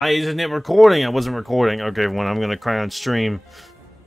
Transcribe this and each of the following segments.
I isn't it recording? I wasn't recording. Okay, everyone, I'm gonna cry on stream.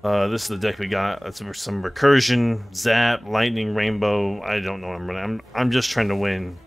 Uh, this is the deck we got. That's some recursion, zap, lightning, rainbow. I don't know what I'm running. I'm I'm just trying to win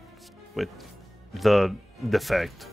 with the defect.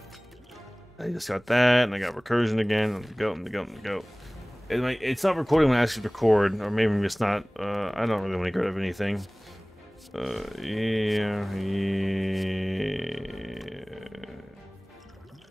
I just got that, and I got recursion again, and the goat, and the goat. It, like, it's not recording when I actually record, or maybe I'm not. Uh, I don't really want to get rid of anything. Uh, yeah, yeah.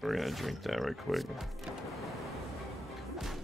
We're gonna drink that right quick.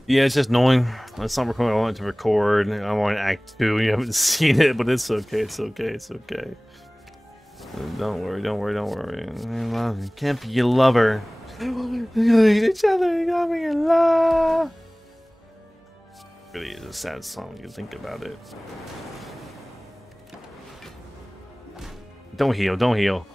Yeah, it's just knowing. That's not recording. I want to record. I want to Act 2. You haven't seen it, but it's okay. It's okay. It's okay. Don't worry. Don't worry. Don't worry. You can't be your lover. Each other. You got me in love. Really is a sad song. You think about it. Don't heal. Don't heal.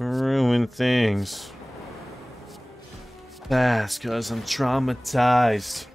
Ruin things. Fast, cause I'm traumatized.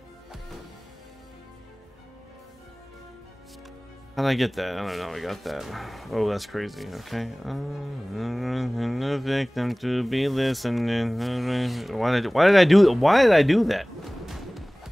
How'd I get that? I don't know. I got that. Oh, that's crazy. Okay. I'm a victim to be listening. Why did Why did I do Why did I do that?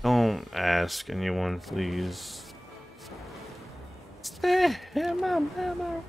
Don't ask anyone, please. Stay in my memory.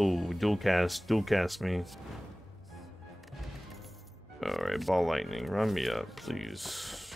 Oh, dual cast, dual cast me. Alright, ball lightning, run me up, please.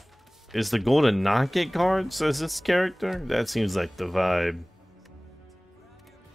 Is the goal to not get cards as this character? That seems like the vibe.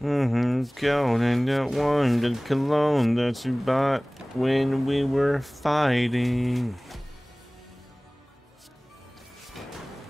Mm-hmm, going that one, the cologne that you bought when we were fighting.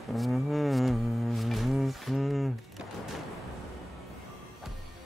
Mm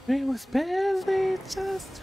We was barely just.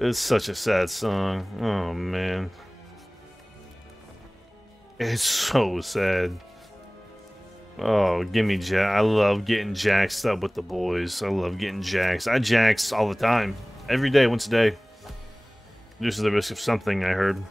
It's such a sad song. Oh man. It's so sad. Oh, give me Jack. I love getting jaxed up with the boys. I love getting jaxed. I jacks all the time. Every day, once a day. Just at the risk of something I heard.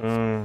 Uh,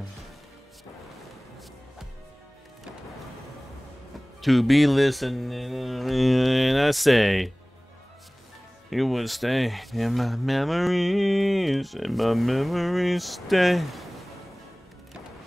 to be listening, and I say, you would stay in my memories, in my memories stay.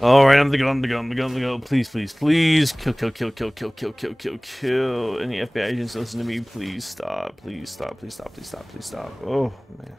All right, I'm the go, I'm the go, I'm the go, I'm the go. Please, please, please, kill, kill, kill, kill, kill, kill, kill, kill, kill. Any FBI agents listen to me? Please stop, please stop, please stop, please stop, please stop. Oh man.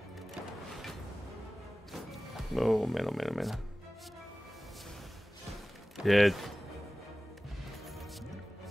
Oh man, oh man, oh man. Dead.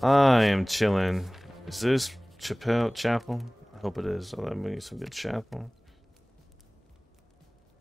I am chilling. Is this Chappelle Chapel? I hope it is. Oh, that means some good chapel.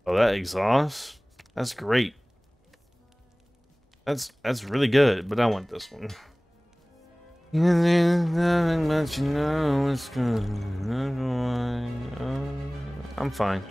Oh, that exhaust? That's great. That's that's really good, but I want this one. nothing but you know it's good. I'm fine.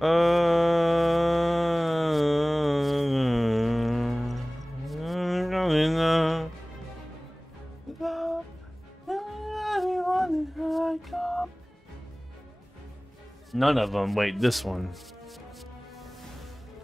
Uh, None of them. Wait, this one.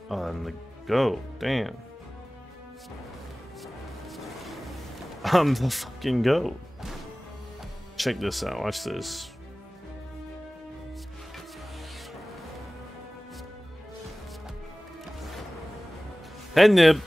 On the go. Damn. I'm the fucking goat. Check this out. Watch this. Head nib.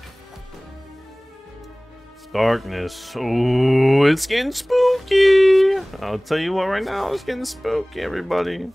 Darkness. Oh, it's getting spooky. I'll tell you what right now, it's getting spooky, everybody.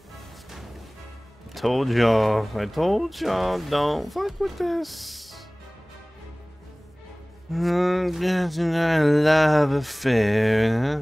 Told y'all. I told y'all, don't fuck with this. I'm getting a love affair.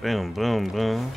Boom, boom, boom.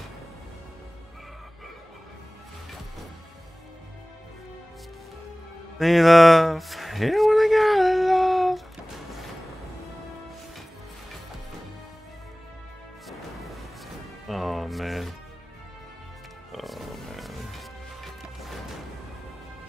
They love. Here when I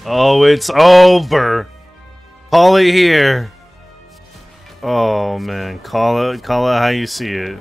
Oh, it's over. Polly here. Oh man, call it, call it how you see it.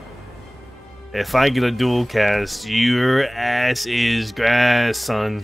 If I get a dual cast, your ass is grass, son.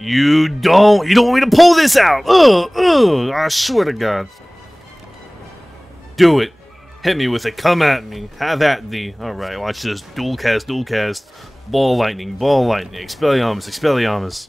You don't. You don't want me to pull this out. Ugh, ugh. I swear to God. Do it. Hit me with it. Come at me. Have at thee. All right. Watch this. Dual cast. Dual cast. Ball lightning, ball lightning, Expelliarmus, Expelliarmus.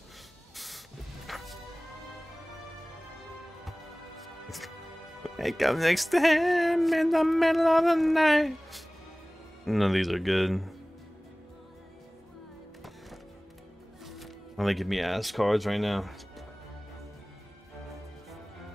Wake up next to him in the middle of the night. None of these are good. Only give me ass cards right now.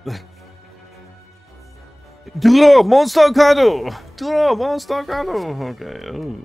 Duro, Monster Kado! Duro, Monster Kado! Okay, ooh.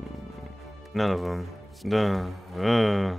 None of them. Duh. Uh.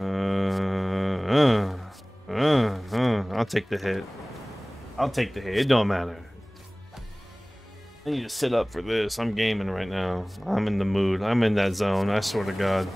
Uh, uh, uh, uh. I'll take the hit. I'll take the hit. It don't matter. I need to sit up for this. I'm gaming right now. I'm in the mood. I'm in that zone. I swear to God.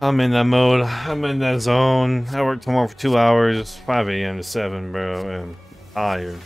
I'm in that mode. I'm in that zone. I work tomorrow for two hours. 5 a.m. to 7, bro. And tired.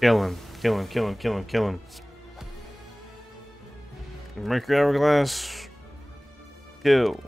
Kill him. Kill him. Kill him. Kill him. Kill him. Mercury Hourglass. Kill.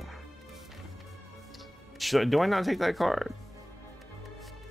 Should, do I not take that card?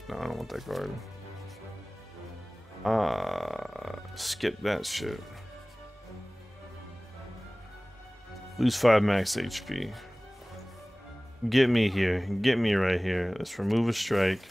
No, I don't want that card. Ah, uh, skip that shit. Lose 5 max HP. Get me here. Get me right here. Let's remove a strike.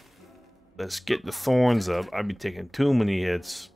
Let's get the thorns up. I'd be taking too many hits.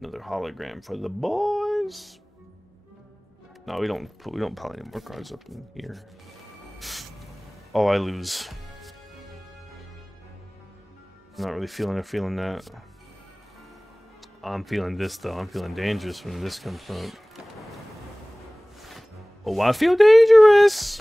Another hologram for the boys. No, we don't put we don't pile any more cards up in here. Oh, I lose. Not really feeling or feeling that. I'm feeling this though. I'm feeling dangerous when this comes up. Oh, I feel dangerous.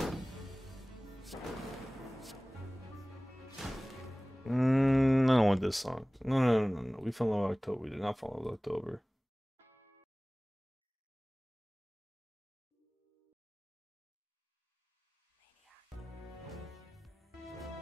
Mm, I don't want this song. No, no, no, no. We follow October. We did not follow October.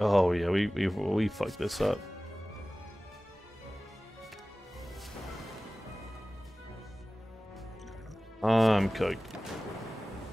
Oh yeah, we we we fucked this up. I'm cooked.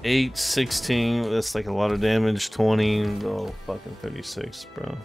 8, 16, that's like a lot of damage. 20, oh, fucking 36, bro.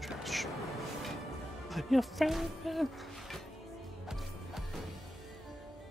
Trash. Your friend.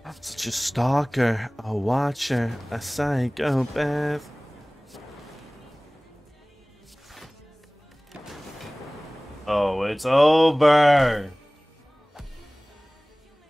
I'm such a stalker, a watcher, a psychopath. Oh, it's over.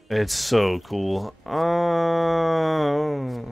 It's so cool. Oh.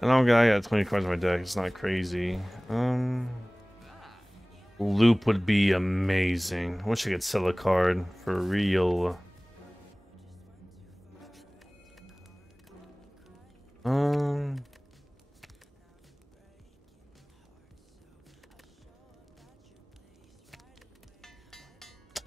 I don't got I got 20 cards in my deck. It's not crazy. Um Loop would be amazing. I wish I could sell a card for real. Um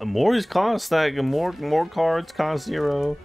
More is cost that more more cards cost zero.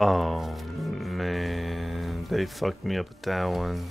Oh man, they fucked me up with that one.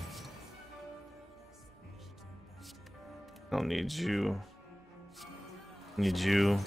I don't need you. I need you.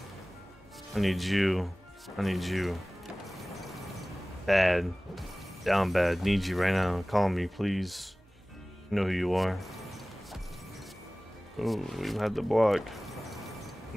I need you. I need you. Bad. Down bad. Need you right now. Call me, please. Know who you are. Oh, we had the block.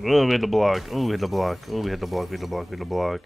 Oh, we hit the block. Oh, we hit the block. Oh, we hit the block. We hit the block. We hit the block.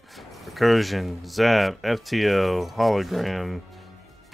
Recursion, Zap, FTO, Hologram,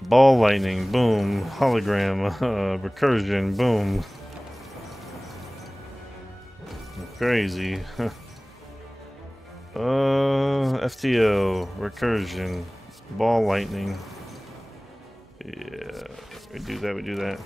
Ball Lightning, boom, Hologram, uh, Recursion, boom. Crazy. uh, FTO, Recursion, Ball Lightning. Yeah, we do that, we do that.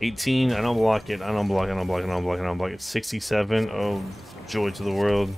18, I don't block it, I don't block it, I don't block it, I don't block it, I don't block it. 67, oh, joy to the world.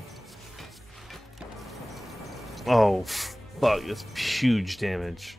Oh, fuck, that's huge damage.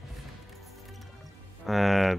Uh,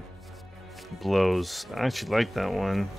blows. I actually like that one.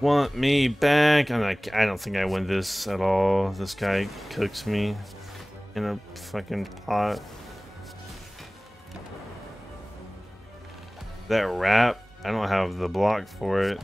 want me back. I'm like, I don't think I win this at all. This guy cooks me in a fucking pot. That wrap, I don't have the block for it.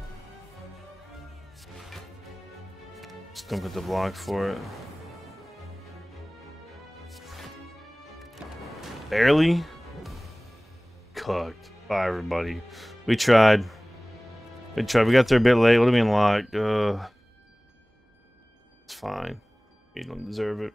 Just don't put the block for it. Barely cooked by everybody. We tried. We tried. We got there a bit late. What do we unlock? Uh, it's fine. You don't deserve it.